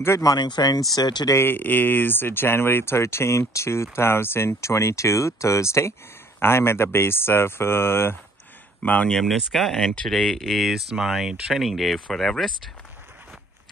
Good morning, friends. Uh, today is January 13, 2022, Thursday. I'm at the base of uh, Mount Yamnuska, and today is my training day for Everest.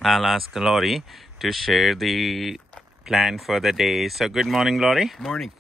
I'll ask Laurie to share the plan for the day. So, good morning, Laurie. Morning.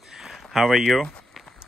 How are you?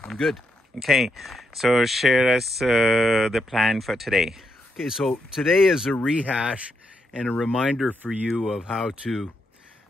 I'm good. Okay, so share us uh, the plan for today. Okay, so today is a rehash and a reminder for you of how to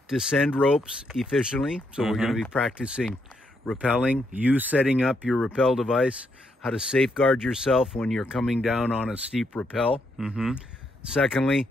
descend ropes efficiently. So we're going to mm-hmm. be practicing rappelling, you setting up your rappel device, how to safeguard yourself when you're coming down on a steep rappel. Mm-hmm. Secondly,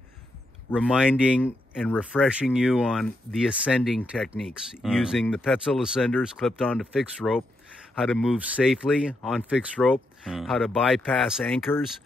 reminding and refreshing you on the ascending techniques mm. using the Petzl ascenders clipped onto fixed rope, how to move safely on fixed rope, mm. how to bypass anchors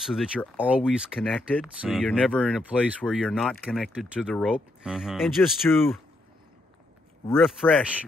so that you're always connected, so you're never in a place where you're not connected to the rope, and just to refresh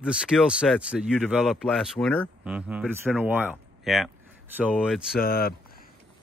the skill sets that you developed last winter, but it's been a while. Yeah. So it's uh,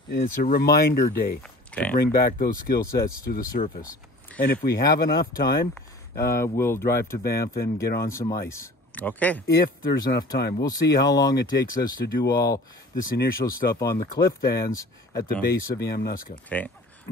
it's a reminder day Okay. to bring back those skill sets to the surface. And if we have enough time, uh, we'll drive to Banff and get on some ice. Okay. If there's enough time, we'll see how long it takes us to do all this initial stuff on the cliff fans at the base of Yamnuska. Okay.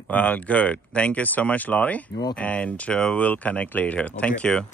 Well, good. Thank you so much, Laurie. You're welcome. And uh, we'll connect later. Thank you.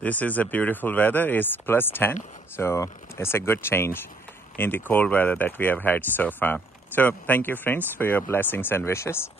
This is a beautiful weather. It's plus 10. So it's a good change in the cold weather that we have had so far. So thank you, friends, for your blessings and wishes.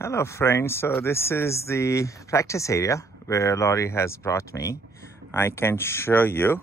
Hello, friends. So this is the practice area where Laurie has brought me. I can show you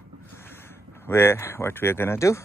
where what we are gonna do.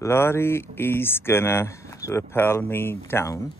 Laurie is gonna rappel me down.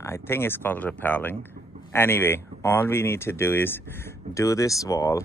I think it's called rappelling. Anyway, all we need to do is do this wall,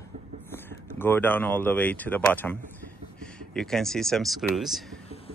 go down all the way to the bottom. You can see some screws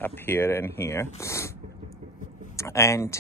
up here and here. And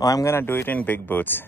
I'm gonna do it in big boots.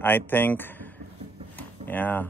I think, yeah,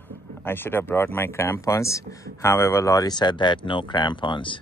I should have brought my crampons. However, Laurie said that no crampons.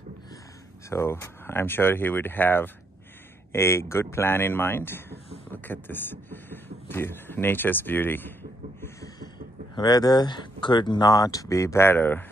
So I'm sure he would have a good plan in mind. Look at this nature's beauty. Weather could not be better.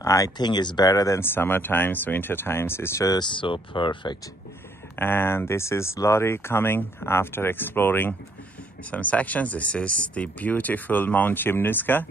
I think it's better than summer times, winter times. It's just so perfect. And this is Laurie coming after exploring some sections. This is the beautiful Mount Yamnuska,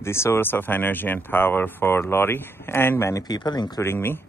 the source of energy and power for Laurie and many people, including me.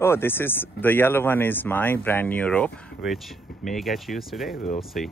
Oh, this is the yellow one is my brand new rope, which may get used today. We'll see.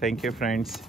Thank you, friends.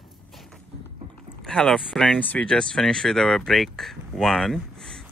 Hello, friends. We just finished with our break one,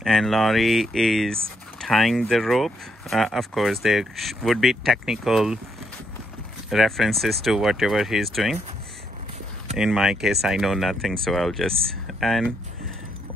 and Laurie is tying the rope. Uh, of course, there would be technical references to whatever he's doing. In my case, I know nothing, so I'll just. And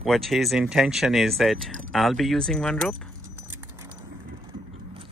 what his intention is that I'll be using one rope,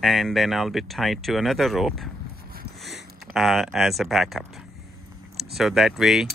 and then I'll be tied to another rope uh, as a backup. So that way,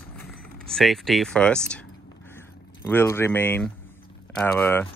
safety first will remain our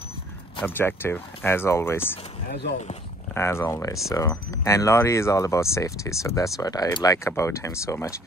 objective as always. As always. as always so and Laurie is all about safety so that's what I like about him so much.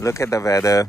Look at the weather.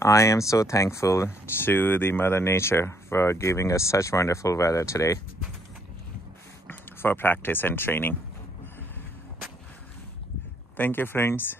I am so thankful to the mother nature for giving us such wonderful weather today for practice and training. Thank you friends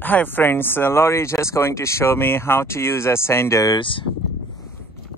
Hi friends, uh, Laurie is just going to show me how to use ascenders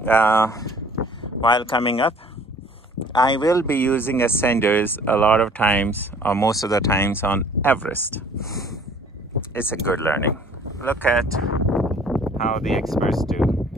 uh, while coming up. I will be using ascenders a lot of times, or most of the times on Everest. It's a good learning. Look at how the experts do.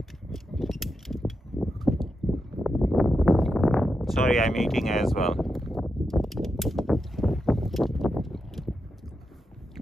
Sorry, I'm eating as well.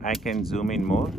I can zoom in more.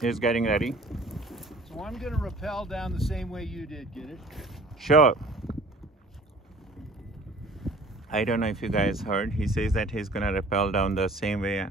He's getting ready. So I'm going to rappel down the same way you did, get it? Sure. I don't know if you guys heard. He says that he's gonna rappel down the same way,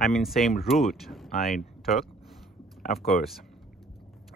I mean, same route I took. of course,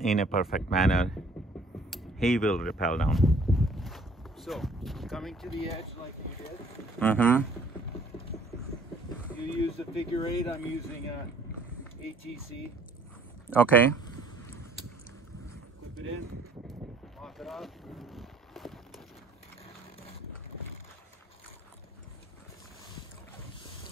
in a perfect manner, he will rappel down. So, coming to the edge like you did. Mm-hmm. You use a figure eight, I'm using a ATC. Okay. Clip it in, lock it off.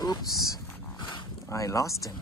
Oops. I lost him. I'll move over so you can see me get him.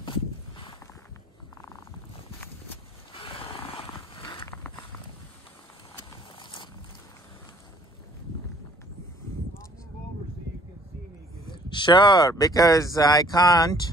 Sure, because I can't.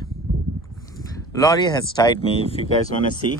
Laurie has tied me, if you guys want to see.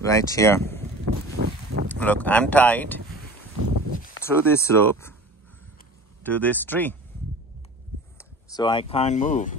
Right here. Look, I'm tied through this rope to this tree. So I can't move.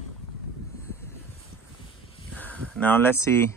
Now let's see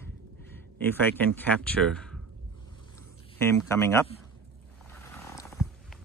if I can capture him coming up.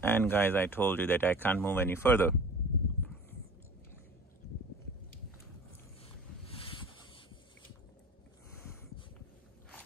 And guys, I told you that I can't move any further.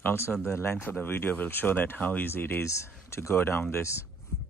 Also, the length of the video will show that how easy it is to go down this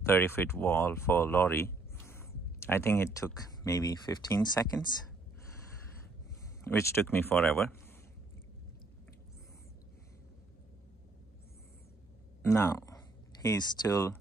30 foot wall for Laurie. I think it took maybe 15 seconds, which took me forever. Now, he's still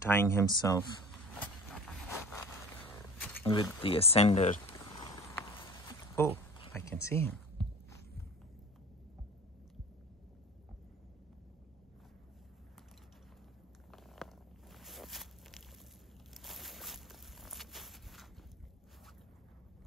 tying himself with the ascender. Oh, I can see him.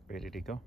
Where did he go?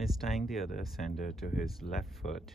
He's tying the other ascender to his left foot.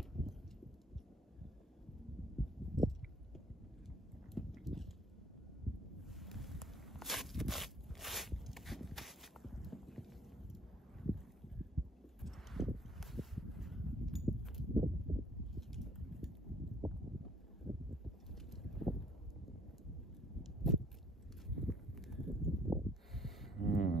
Hmm.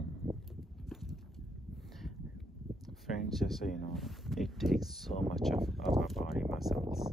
Friends, just so you know, it takes so much of our body muscles.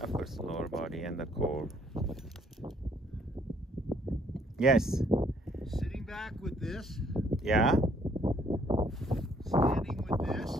Of course, lower body and the core. Yes. Sitting back with this, Yeah. standing with this,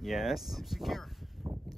Yes. I'm secure.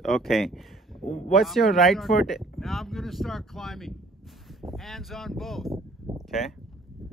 Okay. What's Now your right start- foot? Now I'm going to start climbing. Hands on both. Okay.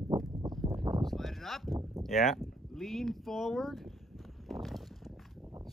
Slide it up. Yeah. Lean forward.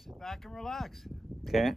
Sit back and relax. Okay.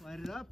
Slide it up.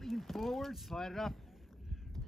Lean forward. Slide it up.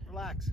Relax.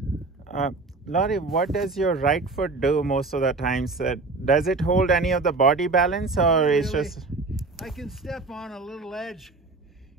Uh, Laurie, what does your right foot do most of the times? Uh, does it hold any of the body balance or it's just I can step on a little edge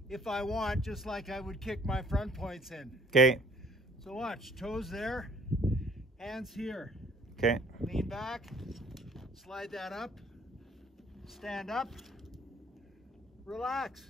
if I want, just like I would kick my front points in. okay? So watch, toes there, hands here. Okay. Lean back, slide that up, stand up, relax.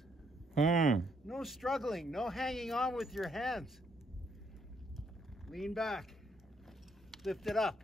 Hmm. No struggling, no hanging on with your hands. Lean back. Lift it up.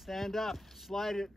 Stand up. Slide it.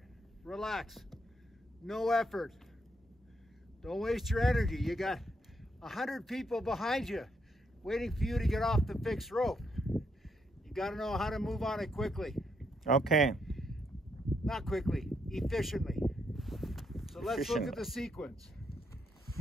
Relax. No effort. Don't waste your energy. You got a hundred people behind you waiting for you to get off the fixed rope. You got to know how to move on it quickly. Okay. Not quickly, efficiently. So let's Efficient. look at the sequence.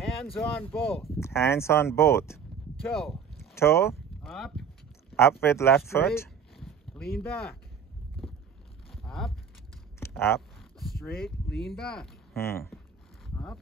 Hands on both. Hands on both. Toe. Toe Up. up with left Straight. foot. Lean back. Up. Up. Straight. Lean back. Hmm. Up.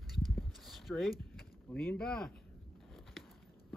Straight. Lean back.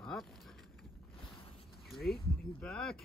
Up. Straight. Lean back.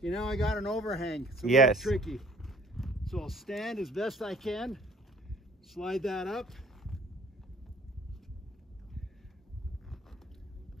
You know, I got an overhang. It's a Yes. little tricky. So I'll stand as best I can. Slide that up.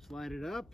Slide it up.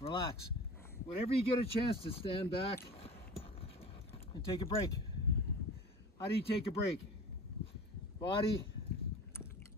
Relax. Whenever you get a chance to stand back and take a break. How do you take a break? Body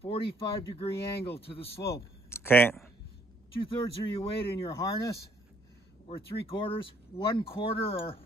45 degree angle to the slope. Okay. Two thirds of your weight in your harness, or three quarters, one quarter, or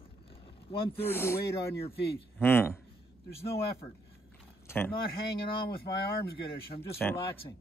one third of the weight on your feet. Hmm. There's no effort. Okay. I'm not hanging on with my arms goodish. I'm just Okay. relaxing.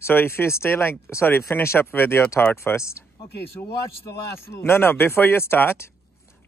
So if you stay like, sorry, finish up with your thought first. Okay, so watch the last little. No, no, before you start,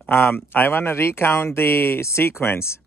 um, I want to recount the sequence.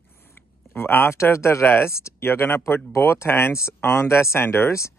After the rest, you're going to put both hands on the ascenders.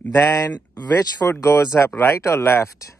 Then which foot goes up, right or left?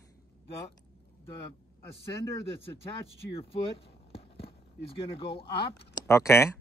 The ascender that's attached to your foot is going to go up. Okay.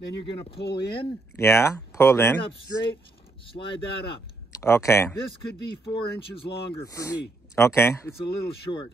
Then you're going to pull in, Yeah, pull in. up straight, slide that up. Okay. This could be four inches longer for me. Okay. It's a little short.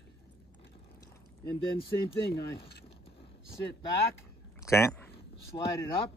And then same thing, I sit back, Okay. slide it up,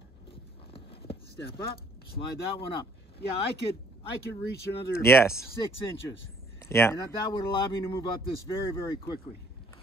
step up, slide that one up. Yeah, I could I could reach another Yes. six inches. Yeah. And that, that would allow me to move up this very, very quickly.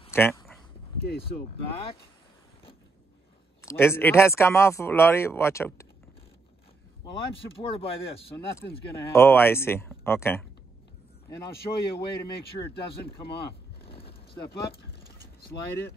Okay. Okay, so back. Is, it has come off, Laurie. Watch out. Well, I'm supported by this, so nothing's going to happen. Oh, I see. Okay. And I'll show you a way to make sure it doesn't come off. Step up, slide it.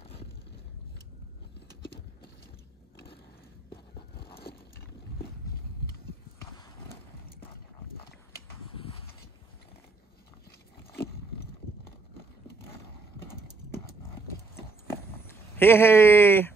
Hey, hey.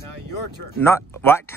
Now your turn. Not what?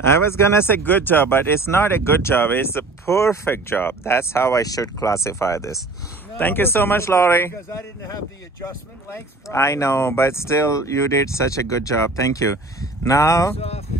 I was gonna say good job, but it's not a good job. It's a perfect job. That's how I should classify this. No, Thank you so much, Laurie. Because I didn't have the adjustment length. I know, but still, you did such a good job. Thank you. Now, Soft.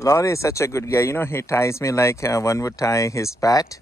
Laurie is such a good guy. You know, he ties me like uh, one would tie his bat,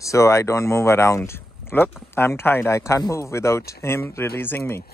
so I don't move around. Look, I'm tied. I can't move without him releasing me.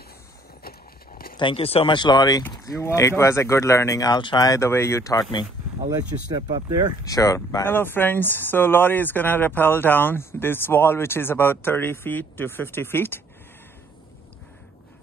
Thank you so much, Laurie. You're welcome. It was a good learning. I'll try the way you taught me. I'll let you step up there. Sure. Bye. Hello, friends. So Laurie is gonna rappel down this wall, which is about 30 feet to 50 feet.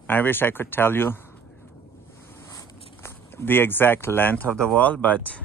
I wish I could tell you the exact length of the wall, but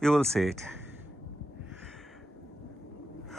you will see it.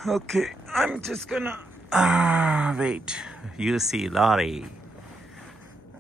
Okay, I'm just gonna ah wait. You see Laurie.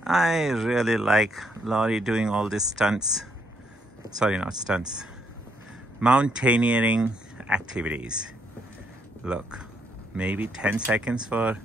I really like Laurie doing all these stunts. Sorry, not stunts. Mountaineering activities. Look, maybe 10 seconds for.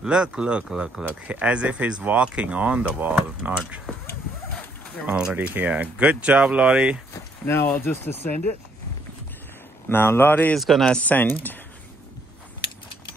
Look, look, look, look. As if he's walking on the wall, not already here. Good job, Laurie. Now I'll just ascend it. Now, Laurie is gonna ascend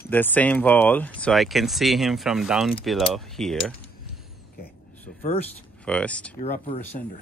the same wall so I can see him from down below here Okay, so first, first. your upper ascender.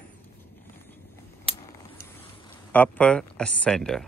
Upper ascender,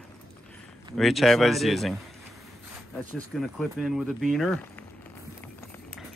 We which I was using. That's just going to clip in with a biner.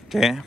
Okay.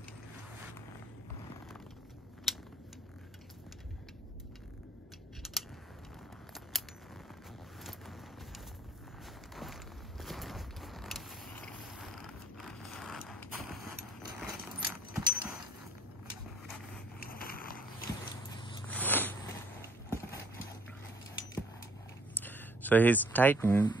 So he's tightened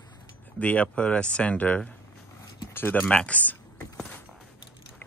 the upper ascender to the max.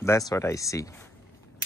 That's what I see.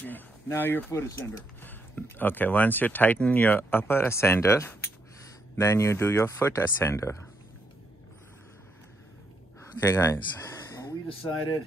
Yeah. Now your foot ascender. Okay, once you tighten your upper ascender, then you do your foot ascender. Okay, guys. Well, we decided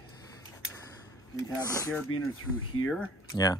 we'd have a carabiner through here. Yeah.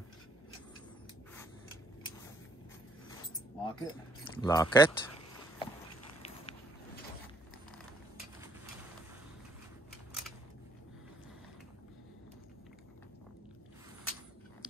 Lock it. Lock it.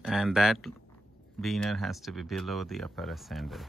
And that biner has to be below the upper ascender.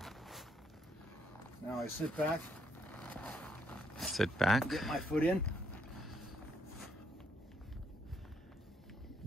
Now I sit back, Sit back. get my foot in.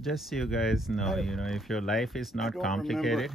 Just so you guys know, I- you know, if your life is not don't complicated. remember.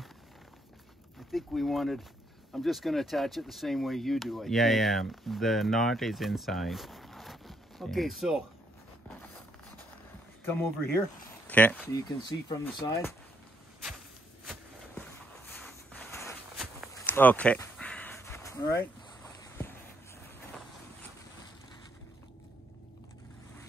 I think we wanted, I'm just going to attach it the same way you do. I Yeah, think. yeah. The knot is inside. Okay, so come over here Okay. so you can see from the side. Okay. All right.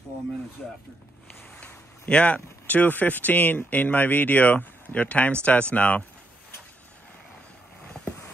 Four minutes after. Yeah, 2.15 in my video. Your time starts now.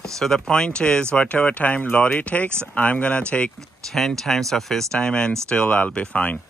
So the point is, whatever time Laurie takes, I'm gonna take 10 times of his time and still I'll be fine.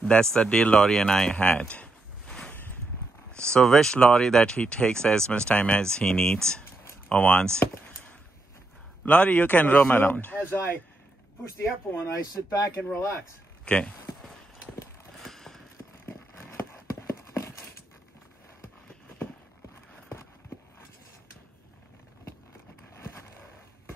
That's the deal Laurie and I had. So wish Laurie that he takes as much time as he needs or wants. Laurie, you can roam around. As I push the upper one, I sit back and relax. Okay.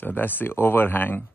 So that's the overhang.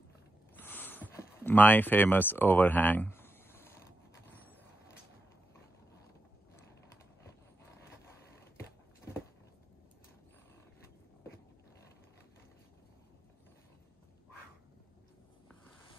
My famous overhang.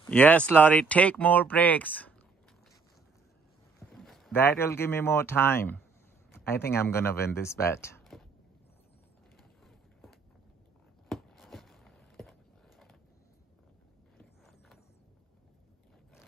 Yes, Laurie, take more breaks. That will give me more time. I think I'm gonna win this bet.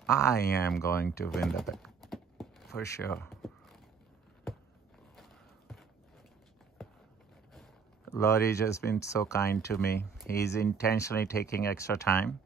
I am going to win the bet for sure. Laurie just been so kind to me. He's intentionally taking extra time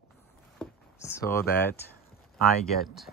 so that I get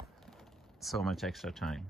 so much extra time.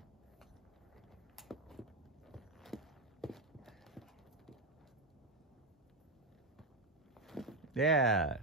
Yeah.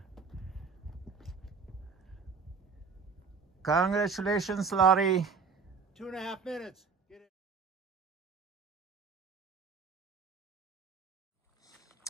Congratulations, Laurie. Two and a half minutes. Get it.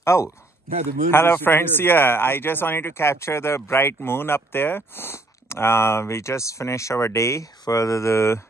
Oh, Yeah, hello, friends. Yeah, I just wanted to capture the bright moon up there. Uh, we just finished our day for the, the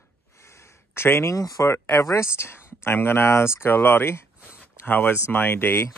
training for Everest. I'm gonna ask uh, Laurie, how was my day?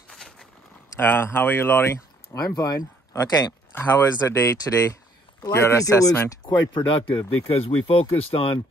Uh, how are you, Laurie? I'm fine. Okay, how was the day today? Well, Your I think assessment. it was quite productive because we focused on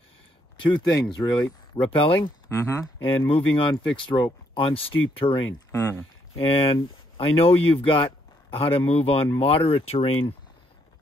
two things really: rappelling Mm-hmm. and moving on fixed rope on steep terrain. Hmm. And I know you've got how to move on moderate terrain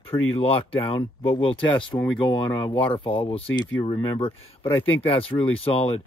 pretty locked down, but we'll test when we go on a waterfall. We'll see if you remember. But I think that's really solid.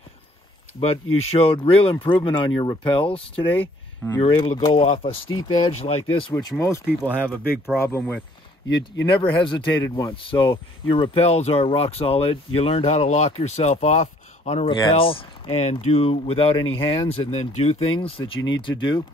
But you showed real improvement on your rappels today. You were able to go off a steep edge like this, which most people have a big problem with. You, you never hesitated once. So your rappels are rock solid. You learned how to lock yourself off on a rappel Yes. and do without any hands and then do things that you need to do.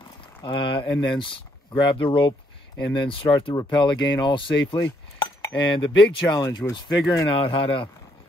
Uh, and then s- grab the rope and then start the rappel again all safely. And the big challenge was figuring out how to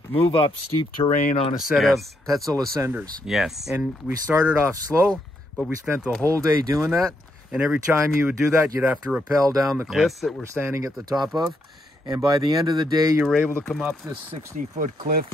move up steep terrain on a set Yes. of Petzl ascenders. Yes. And we started off slow, but we spent the whole day doing that. And every time you would do that, you'd have to rappel down the cliff Yes. that we're standing at the top of. And by the end of the day, you were able to come up this 60 foot cliff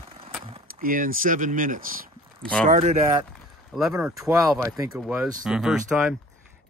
in seven minutes. You Wow. started at 11 or 12, I think it was, the Mm-hmm. first time.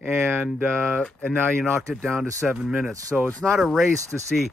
And, uh, and now you knocked it down to seven minutes. So it's not a race to see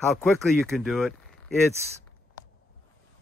how quickly you can do it. It's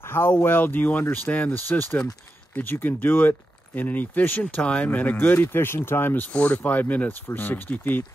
how well do you understand the system that you can do it in an efficient time and a Mm-hmm. good efficient time is four to five minutes for Mm. 60 feet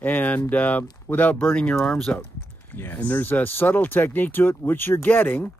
and uh, without burning your arms out Yes. and there's a subtle technique to it which you're getting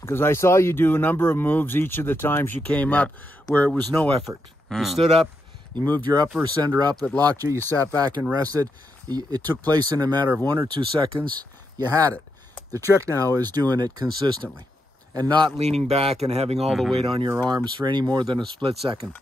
because i saw you do a number of moves each of the times you came up where it was no effort Hmm. you stood up you moved your upper ascender up it locked you you sat back and rested it took place in a matter of one or two seconds you had it the trick now is doing it consistently and not leaning back and having all the Mm-hmm. weight on your arms for any more than a split second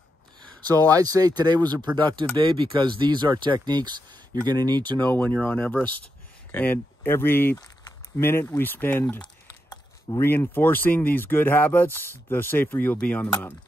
so I'd say today was a productive day because these are techniques you're going to need to know when you're on Everest. Okay. And every minute we spend reinforcing these good habits, the safer you'll be on the mountain.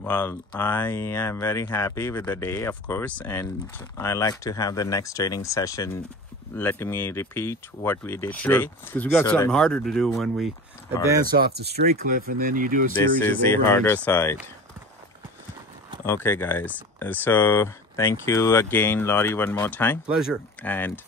Well, I am very happy with the day, of course, and I like to have the next training session letting me repeat what we did today. Because we got so something harder to do when we advance off the straight cliff and then you do a series This series is of the harder side. Okay, guys. Uh, So thank you again, Laurie, one more time. Pleasure. And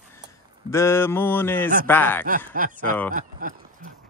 the moon is back. so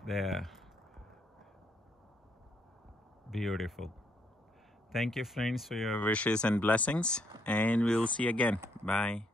there. Beautiful. Thank you, friends, for your wishes and blessings. And we'll see you again. Bye.